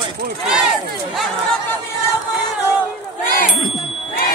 foi. Foi, foi.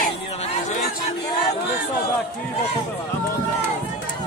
Menina vai com a gente. Vou saudar aqui e vou comer lá. Tá bom,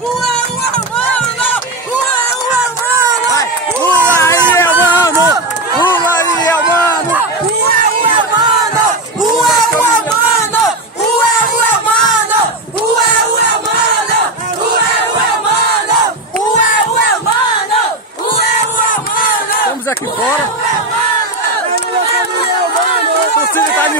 Ua, ua, mano. Ua, ua, mano. Vai. Pula aí, mano. Pula aí, mano. Ua, ua, mano. Ua, ua, mano. Ua, ua, mano. Ua, ua, mano. Ua, ua, mano. Ua, ua, mano. Ua, ua, mano. Estamos aqui fora.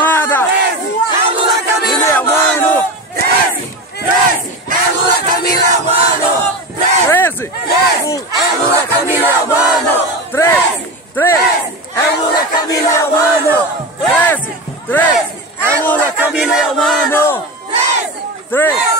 comanda! 13, é Lula Camila, mano! 13, 13, é Lula Camila, mano! 13, 13, é Lula Camila, mano! 13, 13, é Lula Camila, mano! 13, 13, é Lula Camila, mano! 13, 13,